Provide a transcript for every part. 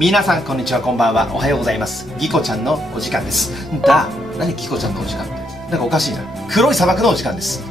皆さんこんにちはこんばんは。おはようございます。ギコちゃんのお時間です。だ何ギコちゃんのお時間って？なんかおかしいな。黒い砂漠のお時間です。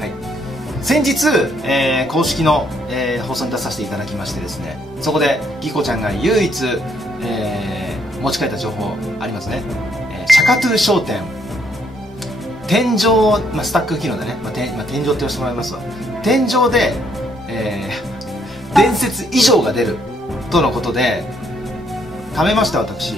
はい。先日、えー公式の、えー放送に出させていただきましてですね。そこでギコちゃんが唯一、えー持ち帰った情報ありますね、えーシャカトゥ商店。天井、まあ、スタック機能でね、まあ天まあ、天井って言わせてもらいますわ。天井で、えー伝説以上が出る。とのことで貯めました私、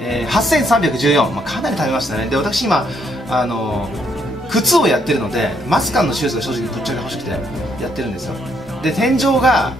えー8314、まあ、かなり貯めましたね。で私今あの靴をやってるのでマスカンのシューズが正直ぶっちゃけ欲しくてやってるんですよ。で天井が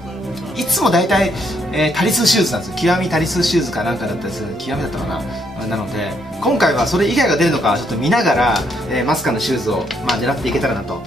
いつも大体、えータリスシューズなんですよ。極みタリスシューズかなんかだったりする。極みだったかな。なので今回はそれ以外が出るのかちょっと見ながら、えーマスカンのシューズを、まあ、狙っていけたらなと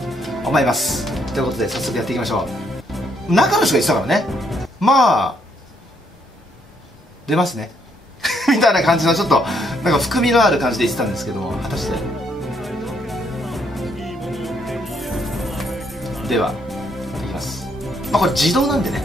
思います。ということで早速やっていきましょう。中の人が言ってたからね。まあ出ますね。みたいな感じのちょっとなんか含みのある感じで言ってたんですけども果たして。ではいきます。まあこれ自動なんでね。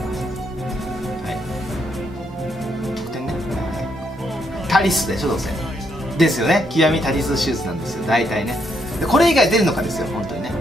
はい。得点ね、はい。タリスでしょどうせですよね。極みタリスシューズなんですよ。大体ね。でこれ以外出るのかですよ。本当にね。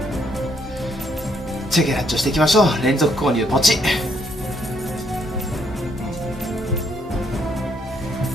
チェケラッチョしていきましょう。連続購入ポチ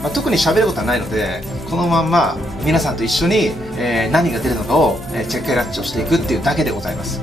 まあ、特に喋ることはないのでこのまんま皆さんと一緒に、えー何が出るのかを、えーチェックラッチをしていくっていうだけでございます、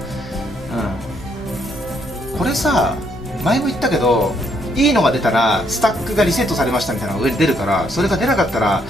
うん、これさ前も言ったけどいいのが出たらスタックがリセットされましたみたいなのが上に出るからそれが出なかったら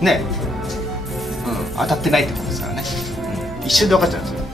ね、うん、当たってないってことですからね、うん、一瞬で分かっちゃうんですよ。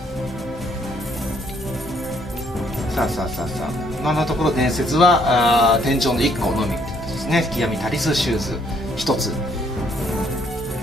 さあさあさあさあ。今のところ伝説はあ天井の1個のみってことですね。極みタリスシューズ。1つ、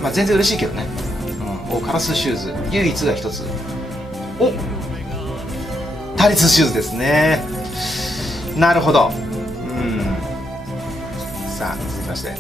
まあ全然嬉しいけどね、うん、おカラスシューズ。唯一が1つ。おタリスシューズですね。なるほど。うん。さあ続きまして。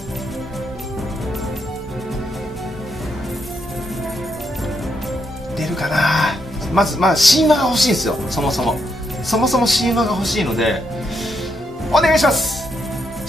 出るかな。まずまあ神話が欲しいんですよ。そもそも。そもそも神話が欲しいのでお願いします。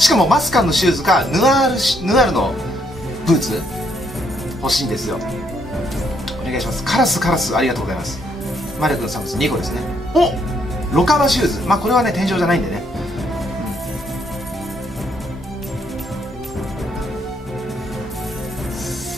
しかもマスカンのシューズかヌアールヌアールのブーツ。欲しいんですよ。お願いします。カラスカラスありがとうございます。マリア君のサブス2個ですね。おロカバシューズ。まあこれはね天井じゃないんでね。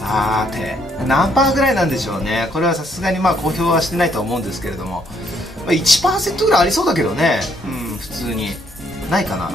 さて何パーぐらいなんでしょうね。これはさすがにまあ公表はしてないと思うんですけれども、まあ、1%ぐらいありそうだけどね。うん普通に。ないかな。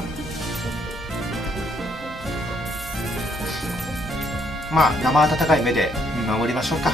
まあ生温かい目で見守りましょうか。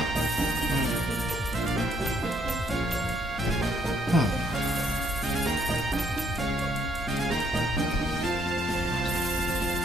うん、うん。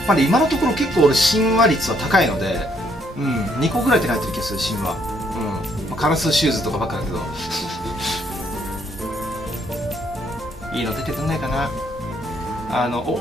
まあ、今のところ結構俺神話率は高いのでうん、2個ぐらいって書いてる気がする神話。うん、まあ、カラスシューズとかばっかだけど。いいの出てくんないかな。あのお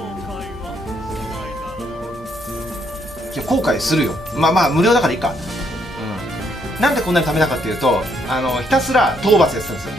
いや後悔するよ。まあまあ無料だからいいか。うん。なんでこんなに貯めたかっていうとあのひたすら討伐やってたんですよ、う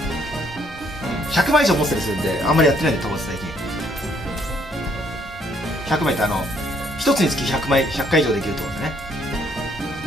ん、100枚以上持ってたりするんであんまりやってないんで討伐最近。100枚ってあの1つにつき100枚100回以上できるってことですね。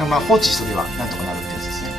まあ放置しとけばなんとかなるってやつですね。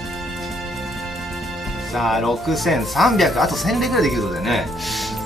さあ6300あと1000連ぐらいできるってことだよね。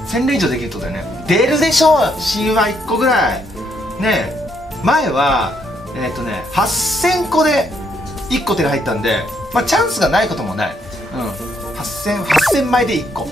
1000連以上できることだよね。出るでしょう！神話1個ぐらい。ねえ。前はえっ、とね8000個で1個手が入ったんでまあチャンスがないこともない。うん。8000 8000枚で1個うん。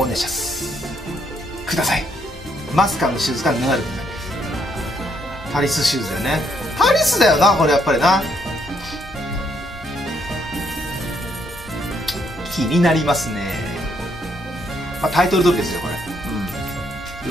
お願いします。ください。マスカのシューズから脱がれてないタリスシューズだよね。タリスだよなこれやっぱりな。気になりますね、まあ、タイトル通りですよこれ、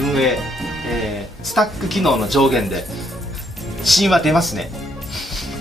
うん、運営、えー、スタック機能の上限で神話出ますね。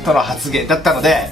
との発言だったので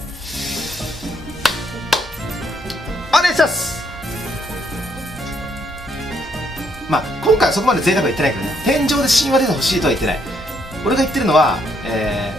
お願いします。まあ今回はそこまで贅沢は言ってないけどね。天井で神話出てほしいとは言ってない。俺が言ってるのは、え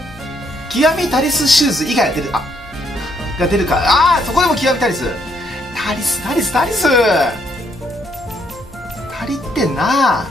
ー、極みタリスシューズ以外が出るあが出るか。ああそこでも極みタリス。タリスタリスタリス。タリってんな。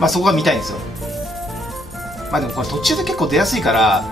まあそこが見たいんですよ。まあでもこれ途中で結構出やすいから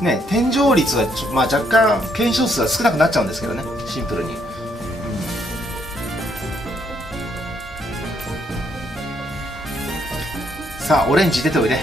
ね天井率は、まあ、若干検証数は少なくなっちゃうんですけどね。シンプルに、さあオレンジ出ておいで。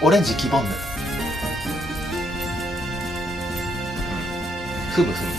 オレンジ希望ぬふむふむ。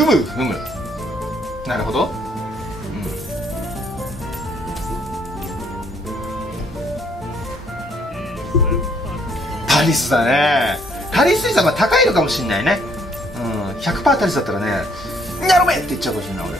ふむ。ふむ。なるほど、うん、タリスだね。タリス率は高いのかもしんないね。うん。100%タリスだったらね「やろめ!」って言っちゃうかもしれない俺。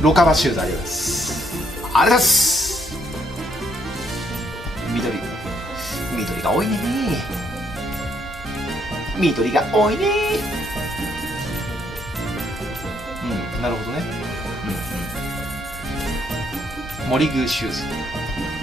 ロカバシューズありがとうございますありがとうございます。緑。緑が多いね。緑が多いね。なるほどね。うんうん。森宮シューズ。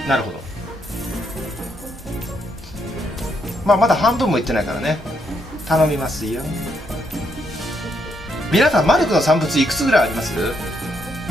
なるほど。まあまだ半分もいってないからね。頼みますよ。皆さんマルクの産物いくつぐらいあります？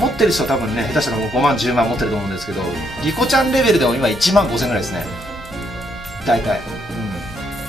持ってる人多分ね下手したらもう5万10万持ってると思うんですけどリコちゃんレベルでも今1万5000ぐらいですね。大体、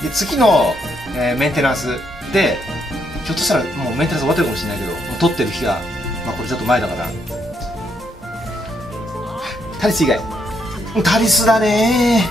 うん、で次の、えー、メンテナンスでひょっとしたらもうメンテナンス終わってるかもしれないけどもう撮ってる日がまあこれちょっと前だから。タリス以外。タリスだね。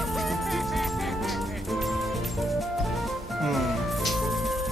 う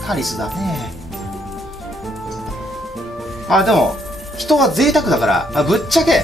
ん。タリスだね。あでも人は贅沢だから、まあ、ぶっちゃけ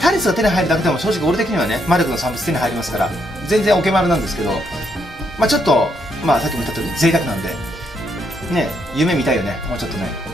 タリスが手に入るだけでも正直俺的にはねマルクの産物手に入りますから全然おけまるなんですけどまあちょっとまあさっきも言った通り贅沢なんで。ね夢見たいよね。もうちょっとね。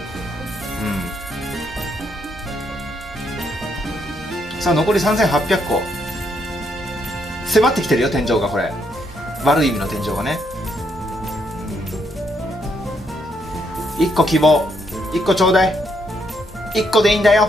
さあ残り3800個。迫ってきてるよ天井がこれ。悪い意味の天井がね、うん、1個希望。1個ちょうだい。1個でいいんだよ。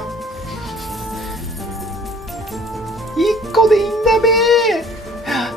1個でいいんだべ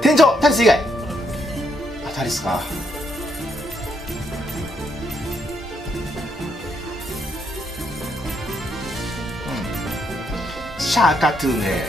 天井タリス以外。あタリスか。シャーカトゥーね。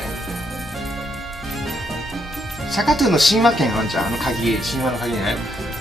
シャカトゥーの神話圏あんじゃん？あの鍵神話の鍵ね。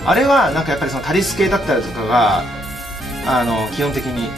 あれはなんかやっぱりそのタリス系だったりとかがあの基本的に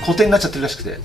固定になっちゃってるらしくて。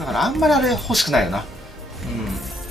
だからあんまりあれ欲しくないよな。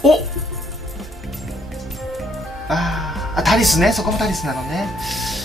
うん。おああタリスね。そこもタリスなのね。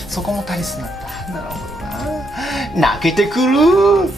そこもタリスなんだなるほどな。泣けてくる。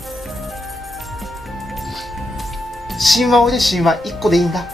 神話をで神話1個でいいんだ。うん。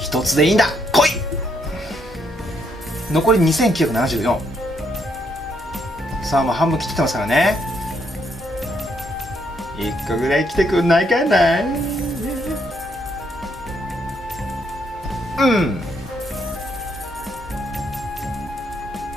一つでいいんだ。来い。残り2974さあもう半分切ってますからね。1個ぐらい来てくんないかなうん。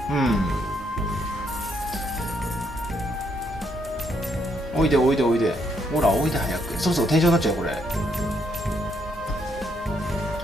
うん。おいでおいでおいで。ほらおいで早く。そろそろ天井になっちゃうよこれ。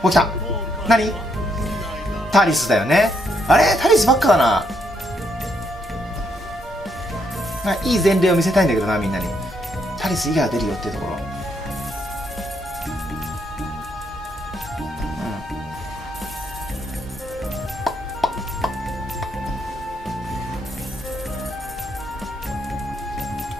お来た。何？タリスだよね。あれ？タリスばっかだな。ないい前例を見せたいんだけどなみんなに。タリス以外は出るよっていうところ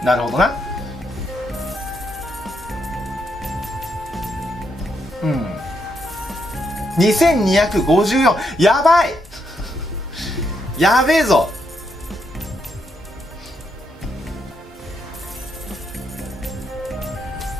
なるほどな。うん。2254やばい。やべえぞ。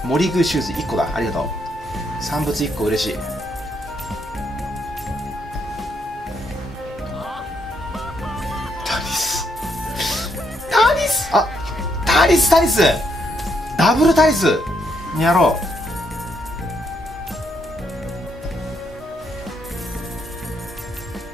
森宮シューズ1個だ。ありがとう。産物1個嬉しい。タリス。タリス？あタリスタリス。ダブルタリス。やろう。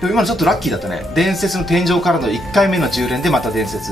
でも今のちょっとラッキーだったね。伝説の天井からの1回目の10連でまた伝説。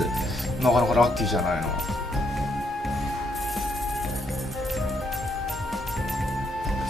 なかなかラッキーじゃないの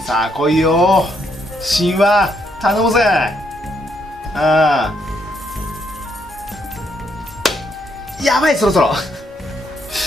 さあ来いよ。神話頼むぜ。ああ。やばいそろそろ。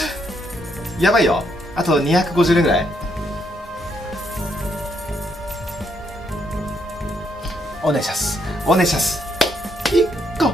やばいよ。あと250年ぐらい。お願いします。お願いします。1個1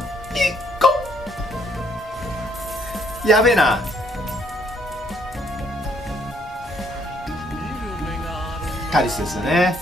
個やべえな。タリスですよね。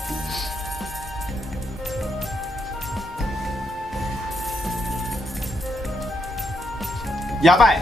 やばい。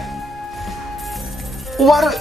終わる。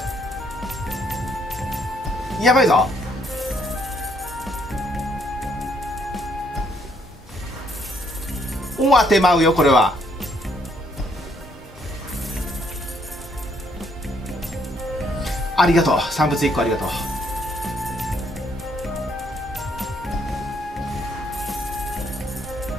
やばいぞ。終わってまうよこれは。ありがとう。産物1個ありがとう。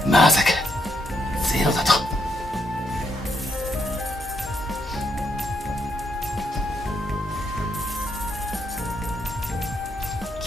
まさかゼロだと。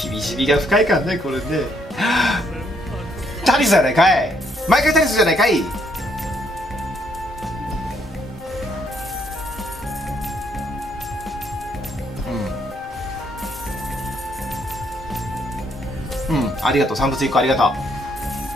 厳しみが深いからねこれね。タリスじゃないかい毎回タリスじゃないかい。うん。うん。ありがとう。産物1個ありがと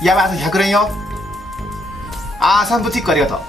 う。やばいあと100連よ。ああ産物1個ありがとう。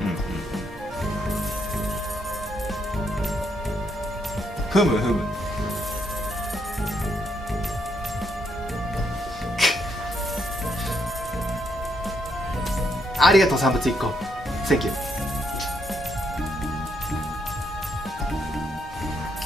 うんうん。ふむふむ。ありがとう産物1個。 Thank you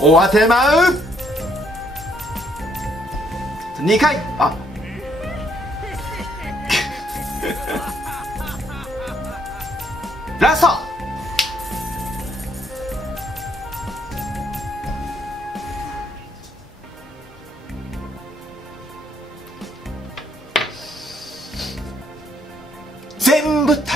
おわてまう。2回。あ。ラスト。